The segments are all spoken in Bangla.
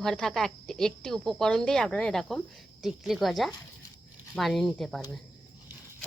ঘরে থাকা একটি একটি উপকরণ দিয়ে আপনারা এরকম টিকলি গজা বানিয়ে নিতে পারবেন।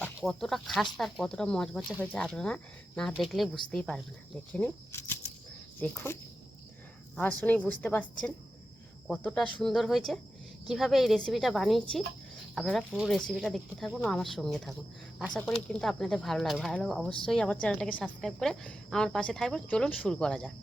আর কতটা খাস্তা আর কতটা মচমচে হয়েছে আপনারা না দেখলে বুঝতেই পারবেন দেখে নিন। দেখুন। আওয়াজ শুনেই বুঝতে পারছেন কতটা সুন্দর হয়েছে। কীভাবে এই রেসিপিটা বানিয়েছি আপনারা পুরো রেসিপিটা দেখতে থাকুন, আমার সঙ্গে থাকুন। আশা করি কিন্তু আপনাদের ভালো লাগবে। ভালো লাগবে অবশ্যই আমার চ্যানেলটাকে সাবস্ক্রাইব করে আমার পাশে থাকবেন। চলুন শুরু করা যাক।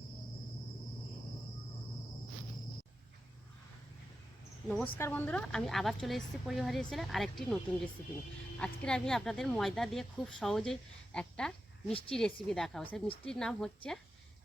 নমস্কার বন্ধুরা, আমি আবার চলে এসেছি পরিবারে এসে আরেকটি নতুন রেসিপি নিয়ে। আজকের আমি আপনাদের ময়দা দিয়ে খুব সহজেই একটা মিষ্টি রেসিপি দেখাবো। সেই মিষ্টির নাম হচ্ছে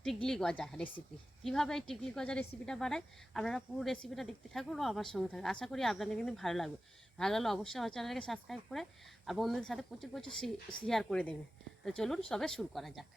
টিকলি গজা রেসিপি কীভাবে এই টিকলি গজা রেসিপিটা বানাই? আপনারা পুরো রেসিপিটা দেখতে থাকুন ও আমার সঙ্গে থাকুন। আশা করি আপনাদের কিন্তু ভালো লাগবে। ভালো লাগলে অবশ্যই আমার চ্যানেলকে সাবস্ক্রাইব করে আর বন্ধুদের সাথে প্রচুর প্রচুর শেয়ার করে দেবেন। তো চলুন সবে শুরু করা যাক।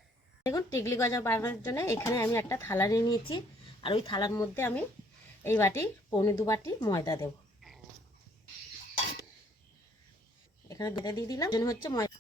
দেখুন টিকলি গজা বানানোর জন্য এখানে আমি একটা থালা নিয়ে নিয়েছি। আর ওই থালার মধ্যে আমি এই বাটি, পৌনে দু বাটি ময়দা দেব। এখানে দুটা দিয়ে দিলাম। জন্য হচ্ছে ময়দা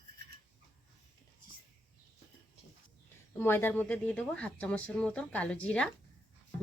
ময়দার মধ্যে দিয়ে দেবো হাফ চামচের মতন কালো জিরা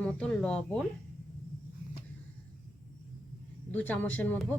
মতন লবণ, দু চামচের মতো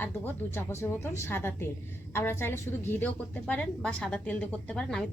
আর দেবো দু চামচের মতন সাদা তেল। আপনারা চাইলে শুধু ঘি দিয়েও করতে পারেন বা সাদা তেল দিয়ে করতে পারেন। আমি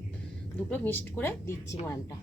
দুটো মিক্সড করে দিচ্ছি ময়ামটা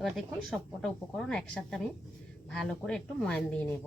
এবার দেখুন সব কটা উপকরণ একসাথে আমি ভালো করে একটু ময়ান দিয়ে নেব।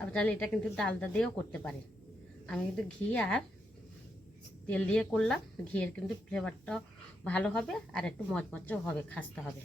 আপনি তাহলে এটা কিন্তু ডালদা দিয়েও করতে পারেন। আমি কিন্তু ঘি আর তেল দিয়ে করলাম। ঘিয়ের কিন্তু ফ্লেভারটা ভালো হবে আর একটু মচমচও হবে, খাসতে হবে।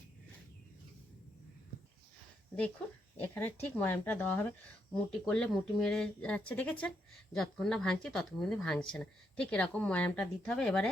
দেখুন, এখানে ঠিক ময়ামটা দেওয়া হবে। মুটি করলে মুটি মেরে যাচ্ছে, দেখেছেন? যতক্ষণ না ভাঙছি ততক্ষণ কিন্তু ভাঙছে না। ঠিক এরকম ময়ামটা দিতে হবে। এবারে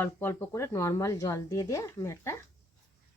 অল্প অল্প করে নর্মাল জল দিয়ে দিয়ে আমি একটা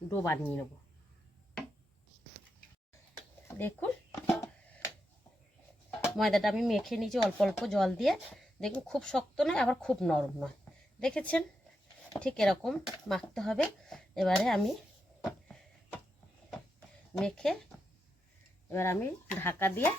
ডো বানিয়ে নেব। দেখুন, ময়দাটা আমি মেখে নিয়েছি, অল্প অল্প জল দিয়ে। দেখুন, খুব শক্ত নয়, আবার খুব নরম নয়। দেখেছেন? ঠিক এরকম মাখতে হবে। এবারে আমি মেখে, এবার আমি ঢাকা দিয়ে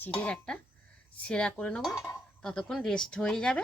চিনির একটা সেরা করে নেব। ততক্ষণ রেস্ট হয়ে যাবে।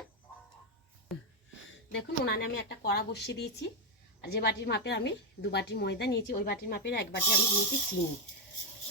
দেখুন, উনানে আমি একটা কড়া বসিয়ে দিয়েছি। আর যে বাটির মাপের আমি দু বাটি ময়দা নিয়েছি, ওই বাটির মাপের এক বাটি আমি নিয়েছি চিনি।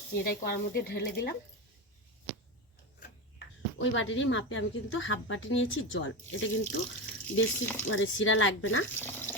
চিনিটাই কড়ার মধ্যে ঢেলে দিলাম। ওই বাটিরই মাপে আমি কিন্তু হাফ বাটি নিয়েছি জল। এটা কিন্তু বেশি মানে শিরা লাগবে না।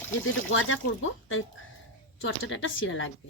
যেহেতু একটু গজা করব, তাই চটচট একটা শিরা লাগবে।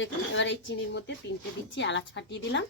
দেখুন, এবার এই চিনির মধ্যে তিনটে দিচ্ছি এলাচ ফাটিয়ে দিলাম।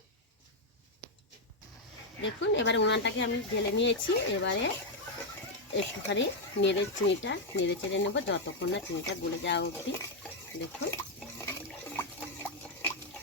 দেখুন, এবারে উনানটাকে আমি ঢেলে নিয়েছি। এবারে একটুখানি নেড়ে চিনিটা, নেড়ে চেড়ে নেব, যতক্ষণ না চিনিটা গলে যাওয়া অবধি। দেখুন।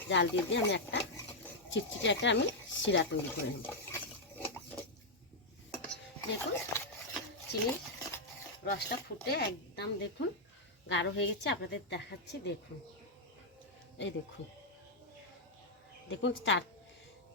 জাল দিয়ে দিয়ে আমি একটা চিটচিটে একটা আমি শিরা তৈরি করে নেব। দেখুন, চিনি রসটা ফুটে একদম দেখুন, গাঢ় হয়ে গেছে। আপনাদের দেখাচ্ছি, দেখুন। এই দেখুন। দেখুন, তার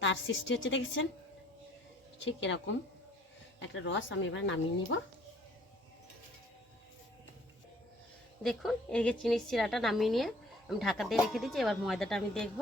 তার সৃষ্টি হচ্ছে, দেখেছেন? ঠিক এরকম। একটা রস আমি এবার নামিয়ে নিব। দেখুন যে চিনির শিরাটা নামিয়ে নিয়ে আমি ঢাকা দিয়ে রেখে দিচ্ছি এবার ময়দাটা আমি দেখব।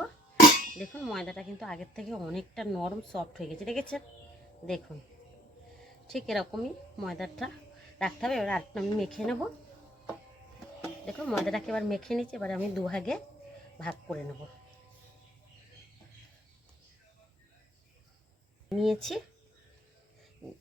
দেখুন, ময়দাটা কিন্তু আগের থেকে অনেকটা নরম সফট হয়ে গেছে, দেখেছেন? দেখুন, ঠিক এরকমই ময়দাটা রাখতে হবে। এবার আরেকটা আমি মেখে নেব। দেখুন, ময়দাটাকে এবার মেখে নিচ্ছি এবার আমি দুভাগে ভাগ করে নেব। নিয়েছি।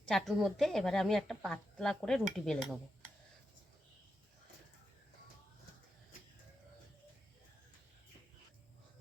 চাটুর মধ্যে এবারে আমি একটা পাতলা করে রুটি বেলে নেব।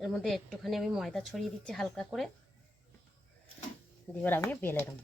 এর মধ্যে একটুখানি আমি ময়দা ছড়িয়ে দিচ্ছি হালকা করে। এবার আমি বেলে নেব।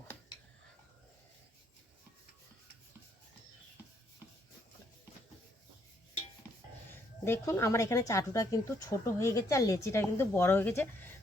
দেখুন, আমার এখানে চাটুটা কিন্তু ছোট হয়ে গেছে আর লেচিটা কিন্তু বড় হয়ে গেছে।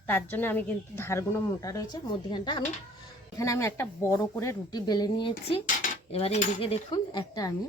তার জন্য আমি কিন্তু ধারগুলো মোটা রয়েছে। মধ্যখানটা আমি এখানে আমি একটা বড় করে রুটি বেলে নিয়েছি। এবারে এদিকে দেখুন, একটা আমি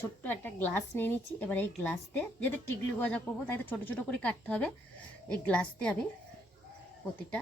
ছোট্ট একটা গ্লাস নিয়ে নিচ্ছি। এবার এই গ্লাস দিয়ে যেহেতু টিকলি গজা করব, তাই তো ছোটো ছোটো করে কাটতে হবে। এই গ্লাস দিয়ে আমি প্রতিটা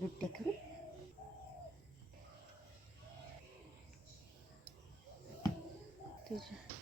রুটি এখানে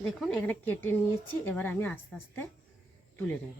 দেখুন, এখানে কেটে নিয়েছি। এবার আমি আস্তে আস্তে তুলে নেব।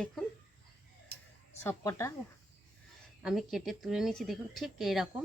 দেখুন, সব কটা আমি কেটে তুলে নিয়েছি। দেখুন, ঠিক এইরকম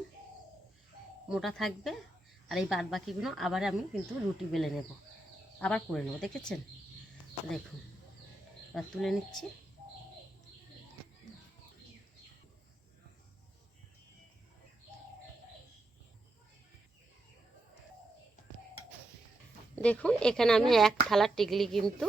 মোটা থাকবে। আর এই বাদ বাকিগুলো আবার আমি কিন্তু রুটি বেলে নেব। আবার করে নেব, দেখেছেন? দেখুন, এবার তুলে নিচ্ছি। দেখুন, এখানে আমি এক থালার টিকলি কিন্তু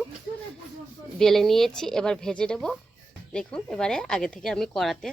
বেলে নিয়েছি। এবার ভেজে দেব দেখুন, এবারে আগে থেকে আমি কড়াতে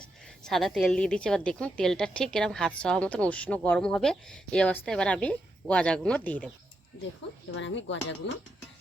সাদা তেল দিয়ে দিচ্ছি। এবার দেখুন, তেলটা ঠিক এরকম হাত সহ মতন উষ্ণ গরম হবে। এই অবস্থায় এবার আমি গজাগুলো দিয়ে দেবো। দেখুন, এবার আমি গজাগুলো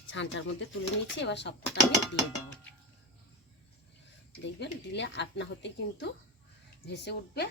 ছানটার মধ্যে তুলে নিয়েছি। এবার সবটা আমি দিয়ে দেবো। দেখবেন, দিলে আপনা হতে কিন্তু ভেসে উঠবে।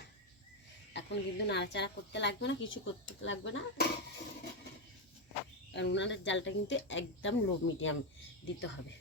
এখন কিন্তু নাড়াচাড়া করতে লাগবে না, কিছু করতে লাগবে না। আর উনানের জালটা কিন্তু একদম লো মিডিয়াম দিতে হবে।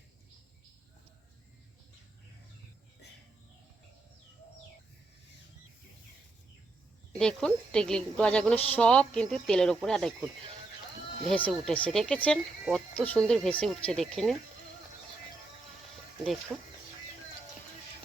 দেখুন, টেকলি গজাগুলো সব কিন্তু তেলের ওপরে আর দেখুন, ভেসে উঠেছে। দেখেছেন? কত সুন্দর ভেসে উঠছে, দেখে নিন। দেখুন,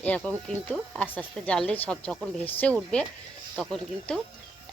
এরকম কিন্তু আস্তে আস্তে জাল সব যখন ভেসে উঠবে, তখন কিন্তু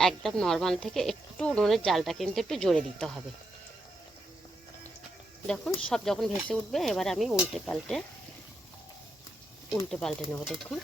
একদম নর্মাল থেকে একটু উনুনের জালটা কিন্তু একটু জোরে দিতে হবে। দেখুন, সব যখন ভেসে উঠবে, এবার আমি উল্টে পাল্টে উল্টে পাল্টে নেব, দেখুন।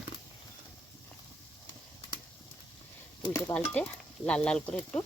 উল্টে পাল্টে লাল লাল করে একটু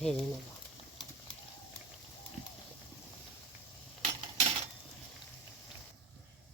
ভেজে নেব।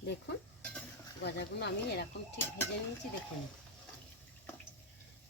দেখুন, গজাগুলো আমি এরকম ঠিক ভেজে নিয়েছি দেখুন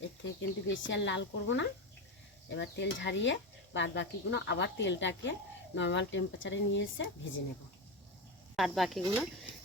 এর থেকে কিন্তু বেশি আর লাল করব না। এবার তেল ঝারিয়ে বাদ বাকিগুলো আবার তেলটাকে নর্মাল টেম্পারেচারে নিয়ে এসে ভেজে নেব। বাদ বাকিগুলো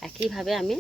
একইভাবে আমি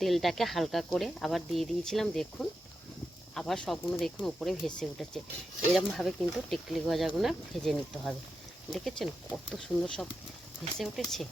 তেলটাকে হালকা করে আবার দিয়ে দিয়েছিলাম, দেখুন। আবার সবগুলো দেখুন, উপরে ভেসে উঠেছে। এরমভাবে কিন্তু টিকলি গজাগুলো ভেজে নিতে হবে। দেখেছেন কত সুন্দর সব ভেসে উঠেছে?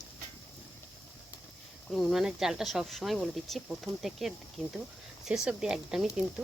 উনুনের জালটা সব সময় বলে দিচ্ছি, প্রথম থেকে কিন্তু শেষ অবধি একদমই কিন্তু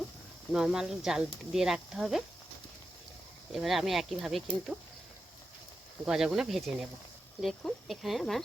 নর্মাল জাল দিয়ে রাখতে হবে। এবারে আমি একইভাবে কিন্তু গজাগুলো ভেজে নেব। দেখুন, এখানে আমার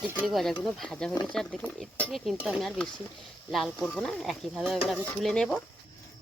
টিকলি গজাগুলো ভাজা হয়ে গেছে। আর দেখুন, এর থেকে কিন্তু আমি আর বেশি লাল করব না। একইভাবে এবার আমি তুলে নেব।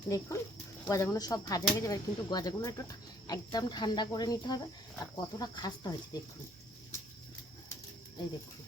দেখুন, গজাগুলো সব ভাজা হয়ে গেছে। এবার কিন্তু গজাগুলো একটু একদম ঠান্ডা করে নিতে হবে। আর কতটা খাস্তা হয়েছে, দেখুন। এই দেখুন।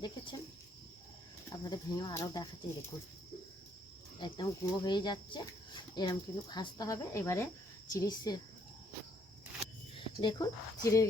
দেখেছেন? আপনাদের ভেঙে আরও দেখাচ্ছে দেখুন। একদম গুঁড়ো হয়ে যাচ্ছে। এরকম কিন্তু খাস্তা হবে। এবারে চিনির সে- দেখুন চিনির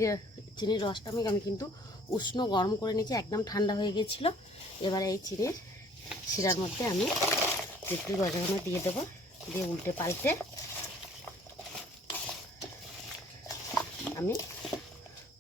চিনির রসটা আমি আমি কিন্তু উষ্ণ গরম করে নিয়েছি, একদম ঠান্ডা হয়ে গিয়েছিল। এবারে এই চিনির শিরার মধ্যে আমি একটু গজাগুলো দিয়ে দেবো, দিয়ে উল্টে পাল্টে আমি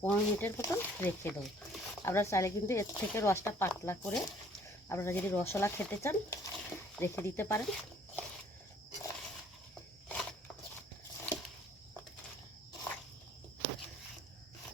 পনেরো মিনিটের মতন রেখে দেবো। আপনারা চাইলে কিন্তু এর থেকে রসটা পাতলা করে আপনারা যদি রসলা খেতে চান, রেখে দিতে পারেন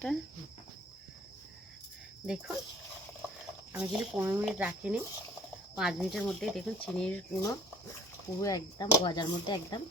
তা দেখুন আমি কিন্তু পনেরো মিনিট রাখিনি। পাঁচ মিনিটের মধ্যেই দেখুন চিনির গুঁড়ো পুরো একদম, গজার মধ্যে একদম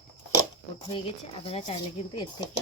হয়ে গেছে। আপনারা চাইলে কিন্তু এর থেকে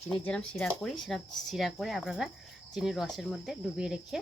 চিনির যেরকম শিরা করি, সেরকম শিরা করে আপনারা চিনির রসের মধ্যে ডুবিয়ে রেখে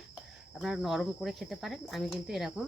আপনারা নরম করে খেতে পারেন। আমি কিন্তু এরকম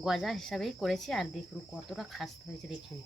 গজা হিসাবেই করেছি। আর দেখুন কতটা খাস্তা হয়েছে, দেখুন।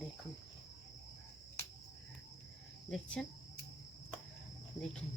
দেখুন। দেখছেন? দেখুন।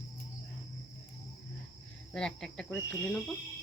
এবার একটা একটা করে তুলে নেব।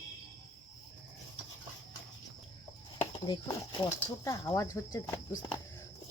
দেখুন কতটা আওয়াজ হচ্ছে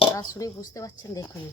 আওয়াজ শুনে বুঝতে পারছেন দেখুন।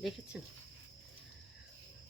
দেখেছেন?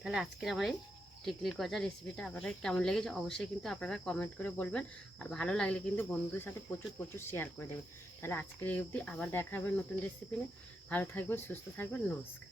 তাহলে আজকের আমার এই টিকলি গজা রেসিপিটা আপনাদের কেমন লেগেছে অবশ্যই কিন্তু আপনারা কমেন্ট করে বলবেন। আর ভালো লাগলে কিন্তু বন্ধুদের সাথে প্রচুর প্রচুর শেয়ার করে দেবেন। তাহলে আজকের এই অবধি আবার দেখা হবে নতুন রেসিপি নিয়ে। ভালো থাকবেন, সুস্থ থাকবেন, নমস্কার।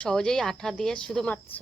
সহজেই আঠা দিয়ে শুধুমাত্র